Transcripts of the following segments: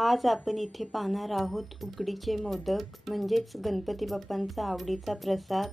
आज आपण इथे पाहणार आहोत उकडीचे मोदक म्हणजेच गणपती बाप्पांचा आवडीचा प्रसाद.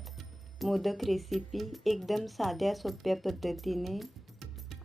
मोदक रेसिपी एकदम साध्या सोप्या पद्धतीने.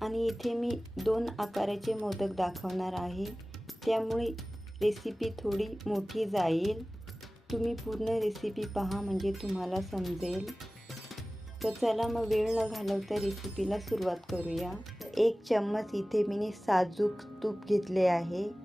आणि इथे मी दोन आकाराचे मोदक दाखवणार आहे. त्यामुळे रेसिपी थोडी मोठी जाईल. तुम्ही पूर्ण रेसिपी पहा म्हणजे तुम्हाला समजेल. तर चला मग वेळ न घालवता रेसिपीला सुरुवात करूया. एक चम्मच इथे मी साजूक तूप घेतले आहे.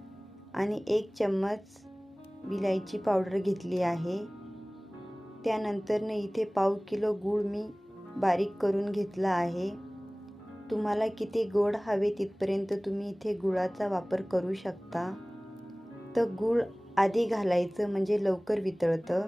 आणि एक चम्मच विलायची पावडर घेतली आहे. त्यानंतरनं इथे पाव किलो गूळ मी बारीक करून घेतला आहे. तुम्हाला किती गोड हवे तिथपर्यंत तुम्ही इथे गुळाचा वापर करू शकता. तर गूळ आधी घालायचं म्हणजे लवकर वितळतं.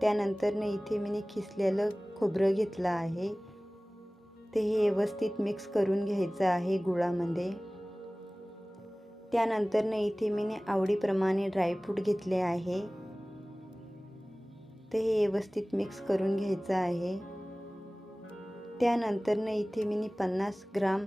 त्यानंतरनं इथे मी खिसलेलं खोबरं घेतलं आहे. ते हे व्यवस्थित मिक्स करून घ्यायचं आहे गुळामध्ये. त्यानंतरनं इथे मी आवडीप्रमाणे ड्रायफ्रूट घेतले आहे. ते हे व्यवस्थित मिक्स करून घ्यायचं आहे. त्यानंतरनं इथे मी पन्नास ग्राम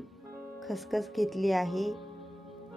खसखस घेतली आहे.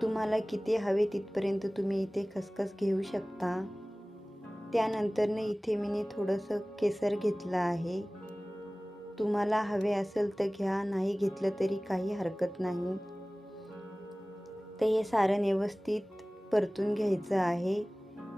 तुम्हाला किती हवे तिथपर्यंत तुम्ही इथे खसखस घेऊ शकता. त्यानंतरनं इथे मी थोडंसं केसर घेतलं आहे. तुम्हाला हवे असेल तर घ्या नाही घेतलं तरी काही हरकत नाही. तर हे सारण व्यवस्थित परतून घ्यायचं आहे.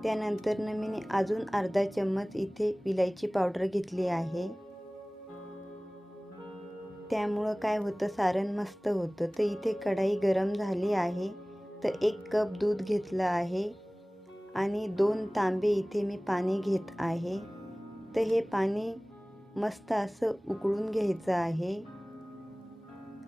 त्यानंतरनं मी अजून अर्धा चम्मच इथे विलायची पावडर घेतली आहे. त्यामुळं काय होतं सारण मस्त होतं. तर इथे कढाई गरम झाली आहे. तर एक कप दूध घेतलं आहे. आणि दोन तांबे इथे मी पाणी घेत आहे. तर हे पाणी मस्त असं उकळून घ्यायचं आहे.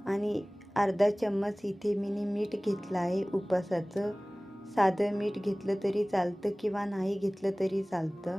आणि अर्धा चम्मच इथे मी मीठ घेतलं आहे. उपासाचं साधं मीठ घेतलं तरी चालतं किंवा नाही घेतलं तरी चालतं.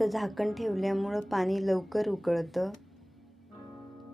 तर झाकण ठेवल्यामुळं पाणी लवकर उकळतं.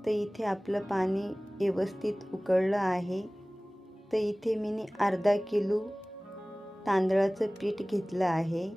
तर इथे आपलं पाणी व्यवस्थित उकळलं आहे. तर इथे मी अर्धा किलो तांदळाचं पीठ घेतलं आहे.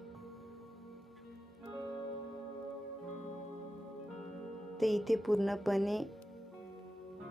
तर इथे पूर्णपणे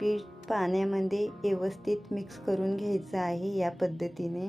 पीठ पाण्यामध्ये व्यवस्थित मिक्स करून घ्यायचं आहे या पद्धतीने.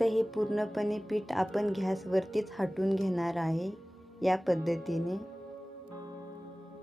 तर हे पूर्णपणे पीठ आपण गॅसवरतीच हटून घेणार आहे या पद्धतीने.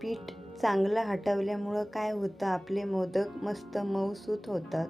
पीठ चांगलं हटवल्यामुळं काय होतं आपले मोदक मस्त मऊसूत होतात.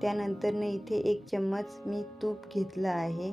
त्यानंतरनं इथे एक चम्मच मी तूप घेतलं आहे.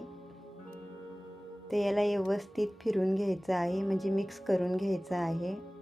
तर याला व्यवस्थित फिरून घ्यायचं आहे म्हणजे मिक्स करून घ्यायचं आहे.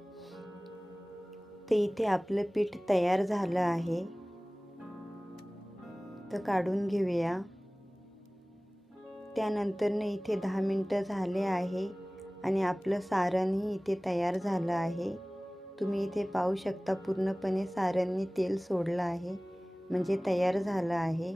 तर इथे आपलं पीठ तयार झालं आहे. तर काढून घेऊया. त्यानंतरनं इथे दहा मिनटं झाले आहे आणि आपलं सारणही इथे तयार झालं आहे. तुम्ही इथे पाहू शकता पूर्णपणे सारणने तेल सोडलं आहे म्हणजे तयार झालं आहे.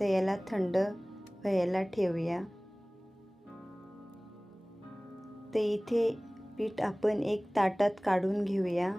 तर याला थंड व्हायला ठेवूया. तर इथे पीठ आपण एक ताटात काढून घेऊया.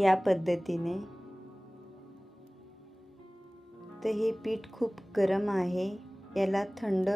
या पद्धतीने. तर हे पीठ खूप गरम आहे. याला थंड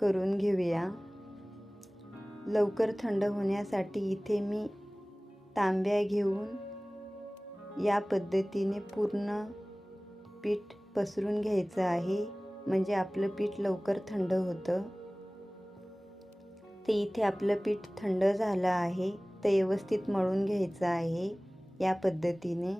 करून घेऊया. लवकर थंड होण्यासाठी इथे मी तांब्या घेऊन या पद्धतीने पूर्ण पीठ पसरून घ्यायचं आहे. म्हणजे आपलं पीठ लवकर थंड होतं. ते इथे आपलं पीठ थंड झालं आहे. फक्त व्यवस्थित मळून घ्यायचं आहे या पद्धतीने.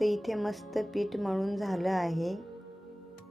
तर इथे मस्त पीठ मळून झालं आहे.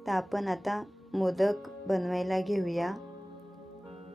तर आपण आता मोदक बनवायला घेऊया.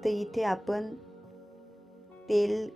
तर इथे आपण तेल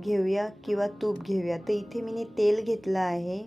घेऊया किंवा तूप घेऊया. तर इथे मी तेल घेतलं आहे.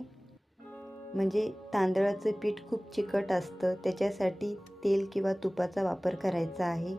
म्हणजे तांदळाचं पीठ खूप चिकट असतं त्याच्यासाठी तेल किंवा तुपाचा वापर करायचा आहे.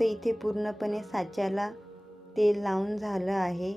तर इथे पूर्णपणे साच्याला तेल लावून झालं आहे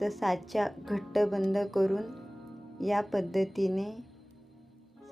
तर साच्या घट्ट बंद करून या पद्धतीने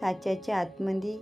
साच्याच्या आतमध्ये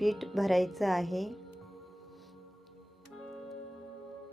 पीठ भरायचं आहे.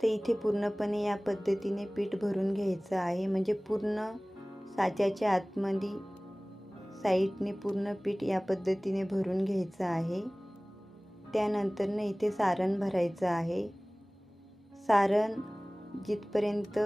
तर इथे पूर्णपणे या पद्धतीने पीठ भरून घ्यायचं आहे. म्हणजे पूर्ण साच्याच्या आतमध्ये साईडने पूर्ण पीठ या पद्धतीने भरून घ्यायचं आहे. त्यानंतरनं इथे सारण भरायचं आहे. सारण जिथपर्यंत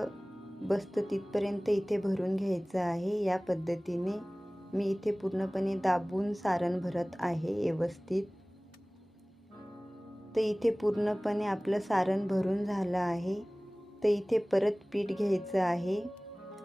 बसतं तिथपर्यंत इथे भरून घ्यायचं आहे. या पद्धतीने मी इथे पूर्णपणे दाबून सारण भरत आहे व्यवस्थित. तर इथे पूर्णपणे आपलं सारण भरून झालं आहे. तर इथे परत पीठ घ्यायचं आहे.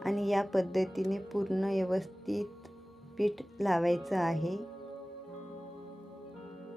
आणि या पद्धतीने पूर्ण व्यवस्थित पीठ लावायचं आहे.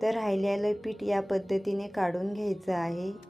तर राहिलेलं पीठ या पद्धतीने काढून घ्यायचं आहे.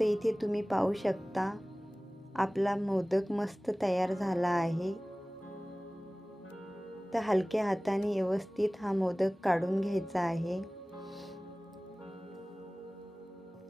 तर इथे तुम्ही पाहू शकता. आपला मोदक मस्त तयार झाला आहे. तर हलक्या हाताने व्यवस्थित हा मोदक काढून घ्यायचा आहे.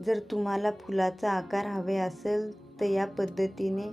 जर तुम्हाला फुलाचा आकार हवे असेल तर या पद्धतीने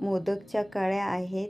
मोदकच्या काळ्या आहेत.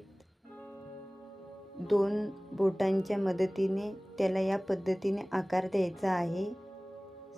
दोन बोटांच्या मदतीने त्याला या पद्धतीने आकार द्यायचा आहे.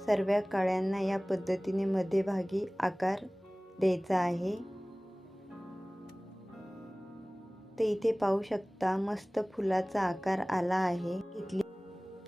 सर्व कळ्यांना या पद्धतीने मध्यभागी आकार द्यायचा आहे. ते इथे पाहू शकता मस्त फुलाचा आकार आला आहे. इथली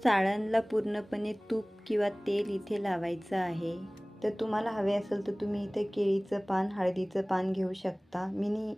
चाळणला पूर्णपणे तूप किंवा तेल इथे लावायचं आहे. तर तुम्हाला हवे असेल तर तुम्ही इथे केळीचं पान हळदीचं पान घेऊ शकता. मी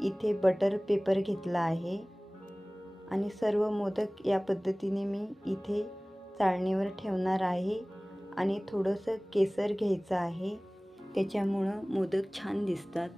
इथे बटर पेपर घेतला आहे. आणि सर्व मोदक या पद्धतीने मी इथे चाळणीवर ठेवणार आहे. आणि थोडंसं केसर घ्यायचं आहे. त्याच्यामुळं मोदक छान दिसतात.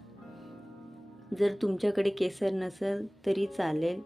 जर तुमच्याकडे केसर नसेल तरी चालेल.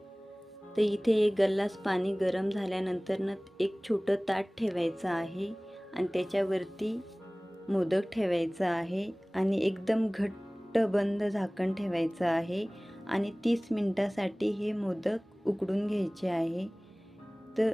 तर इथे एक गल्लास पाणी गरम झाल्यानंतरनं एक छोटं ताट ठेवायचं आहे आणि त्याच्यावरती मोदक ठेवायचा आहे आणि एकदम घट्ट बंद झाकण ठेवायचं आहे आणि तीस मिनटासाठी हे मोदक उकडून घ्यायचे आहे. तर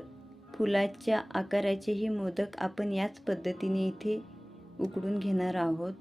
फुलाच्या आकाराचे हे मोदक आपण याच पद्धतीने इथे उकडून घेणार आहोत.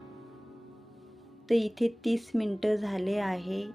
तर इथे तीस मिनटं झाले आहे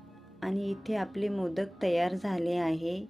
आणि इथे आपले मोदक तयार झाले आहे.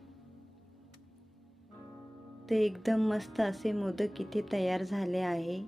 तर एकदम मस्त असे मोदक इथे तयार झाले आहे.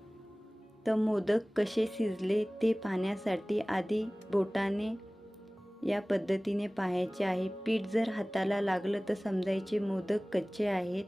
तर मोदक कसे शिजले ते पाहण्यासाठी आधी बोटाने या पद्धतीने पाहायचे आहे. पीठ जर हाताला लागलं तर समजायचे मोदक कच्चे आहेत.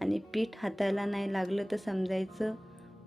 आणि पीठ हाताला नाही लागलं तर समजायचं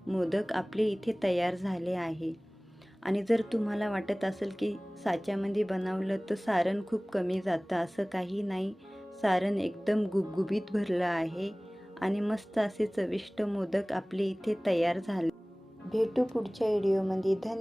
मोदक आपले इथे तयार झाले आहे. आणि जर तुम्हाला वाटत असेल की साच्यामध्ये बनवलं तर सारण खूप कमी जातं असं काही नाही. सारण एकदम गुबगुबीत भरलं आहे आणि मस्त असे चविष्ट मोदक आपले इथे तयार झाले. भेटू पुढच्या व्हिडिओमध्ये. धन्य